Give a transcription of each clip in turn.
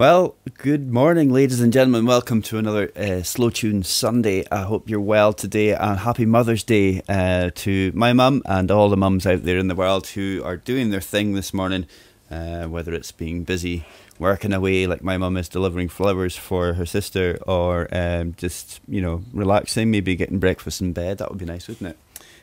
Well, good morning, ladies and gentlemen. Welcome to another uh, Slow Tune Sunday. I hope you're well today, and happy Mother's Day uh, to my mum and all the mums out there in the world who are doing their thing this morning. Uh, whether it's being busy working away, like my mum is delivering flowers for her sister, or um, just you know relaxing, maybe getting breakfast in bed. That would be nice, wouldn't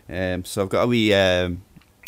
it? Um, so I've got a wee. Um,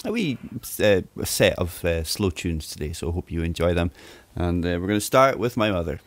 a wee uh, set of uh, slow tunes today, so I hope you enjoy them. And uh, we're going to start with my mother.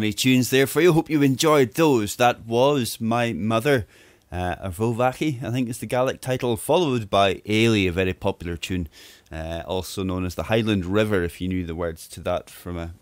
Tunes there for you. Hope you enjoyed those. That was My Mother, uh, Vovaki, I think is the Gaelic title, followed by Ailey, a very popular tune, uh, also known as the Highland River, if you knew the words to that from a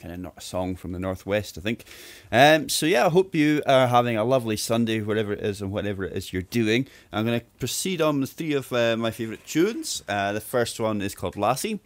kind of a song from the northwest, I think. Um, so yeah, I hope you are having a lovely Sunday, wherever it is and whatever it is you're doing. I'm going to proceed on with three of uh, my favourite tunes. Uh, the first one is called Lassie,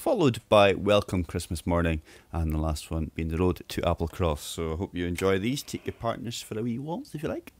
followed by Welcome Christmas Morning, and the last one being The Road to Applecross. So I hope you enjoy these. Take your partners for a wee waltz if you like.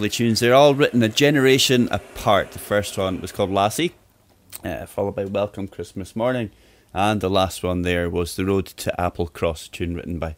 lovely tunes. They're all written a generation apart. The first one was called Lassie, uh, followed by Welcome Christmas Morning, And the last one there was The Road to Applecross, tune written by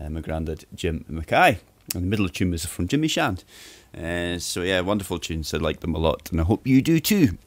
uh, my granddad Jim Mackay. And the middle tune was from Jimmy Shand. Uh, so yeah, wonderful tunes. I like them a lot, and I hope you do too.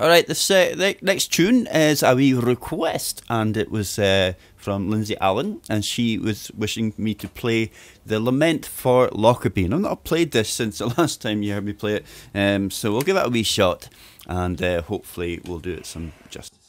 All right, this uh, the next tune is a wee request, and it was uh, from Lindsay Allen, and she was wishing me to play the Lament for Lockerbie. And I've not played this since the last time you heard me play it, um, so we'll give it a wee shot, and uh, hopefully we'll do it some justice.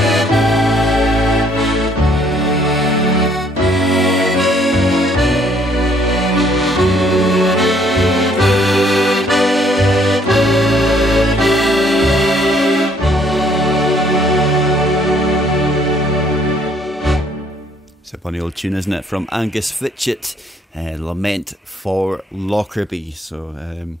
Tune, isn't it? From Angus Fitchett, uh, Lament for Lockerbie. So, um,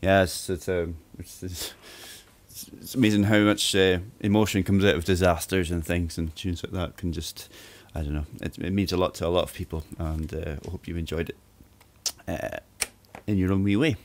yeah, it's, um, it's, it's, it's, amazing how much uh, emotion comes out of disasters and things, and tunes like that can just, I don't know, it, it means a lot to a lot of people, and uh, I hope you enjoyed it uh, in your own wee way.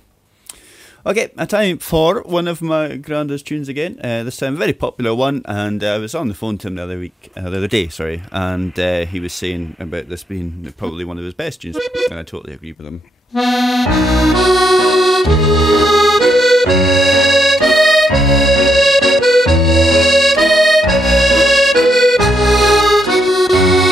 Okay, a time for one of my grandest tunes again. Uh, this time, a very popular one, and uh, I was on the phone to him the other week, uh, the other day, sorry, and uh, he was saying about this being probably one of his best tunes, and I totally agree with him.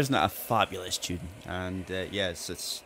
Isn't it? A fabulous tune, and uh, yes, it's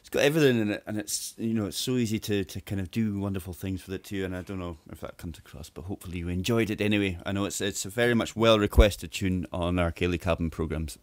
it's got everything in it, and it's you know it's so easy to, to kind of do wonderful things with it too. And I don't know if that comes across, but hopefully you enjoyed it anyway. I know it's it's a very much well requested tune on our Ceilidh Cabin programs,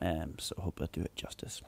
um, so I hope I do it justice.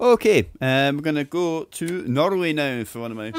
Okay, um, we're gonna go to Norway now for one of my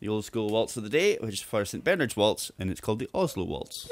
the old school waltz of the day, which is for St Bernard's Waltz, and it's called the Oslo Waltz.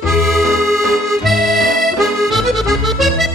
Thank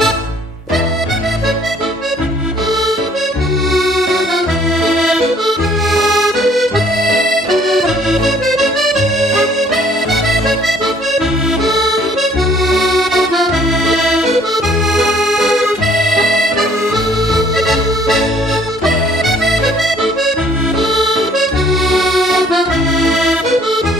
you.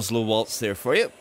Oslo Waltz there for you.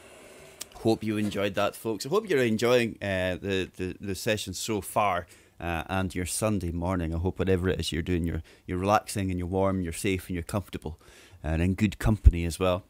Hope you enjoyed that, folks. I hope you're enjoying uh, the, the, the session so far uh, and your Sunday morning. I hope whatever it is you're doing, you're, you're relaxing and you're warm, you're safe and you're comfortable and in good company as well.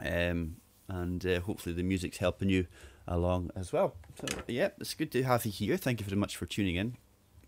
Um, and uh, hopefully the music's helping you along as well. So, yeah, it's good to have you here. Thank you very much for tuning in.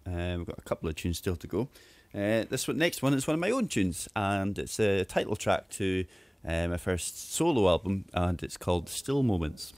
Uh, we've got a couple of tunes still to go. Uh, this one, next one is one of my own tunes, and it's a title track to uh, my first solo album, and it's called Still Moments.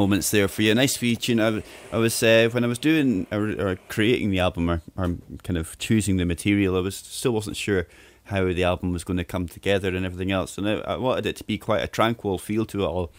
Moments there for you. Nice for you tune. I, I was uh, when I was doing or, or creating the album or, or, kind of choosing the material. I was still wasn't sure how the album was going to come together and everything else. And I, I wanted it to be quite a tranquil feel to it all.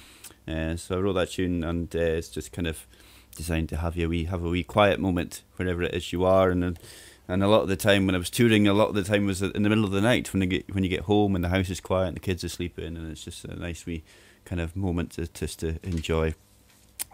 Uh, so I wrote that tune, and uh, it's just kind of designed to have you a wee have a wee quiet moment wherever it is you are, and and a lot of the time when I was touring, a lot of the time was in the middle of the night when you get when you get home and the house is quiet and the kids are sleeping, and it's just a nice wee kind of moment to just to enjoy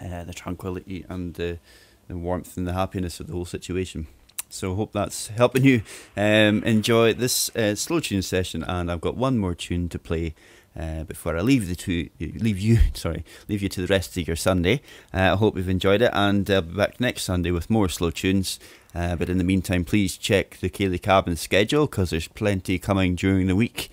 uh, the tranquility and the, the warmth and the happiness of the whole situation. So hope that's helping you um, enjoy this uh, slow tune session. And I've got one more tune to play uh, before I leave the two, leave you, sorry, leave you to the rest of your Sunday. Uh, I hope you've enjoyed it, and I'll be back next Sunday with more slow tunes. Uh, but in the meantime, please check the Ceilidh Cabin schedule because there's plenty coming during the week.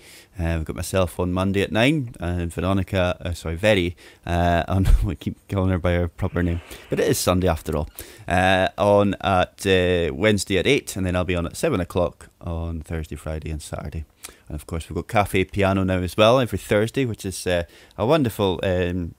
Uh, we've got myself on Monday at 9 and Veronica, uh, sorry, Very, uh, on, we keep calling her by her proper name, but it is Sunday after all, uh, on at uh, Wednesday at 8 and then I'll be on at 7 o'clock on Thursday, Friday and Saturday. And of course, we've got Cafe Piano now as well every Thursday, which is a wonderful um,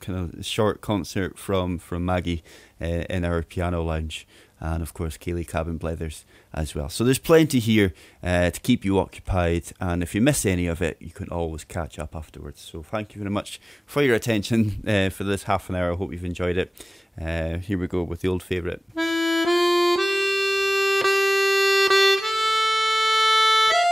kind of short concert from, from Maggie in our piano lounge and of course Ceilidh Cabin Blethers as well. So there's plenty here uh, to keep you occupied, and if you miss any of it, you can always catch up afterwards. So thank you very much for your attention uh, for this half an hour. I hope you've enjoyed it. Uh, here we go with the old favourite.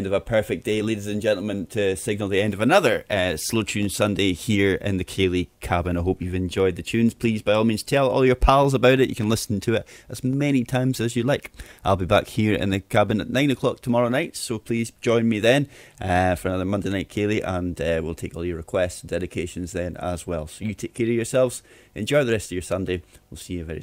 End of a perfect day, ladies and gentlemen, to signal the end of another uh, Slow Tune Sunday here in the Ceilidh cabin. I hope you've enjoyed the tunes. Please, by all means, tell all your pals about it. You can listen to it as many times as you like. I'll be back here in the cabin at 9 o'clock tomorrow night, so please join me then uh, for another Monday Night Ceilidh, and uh, we'll take all your requests and dedications then as well. So you take care of yourselves. Enjoy the rest of your Sunday. We'll see you very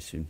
soon.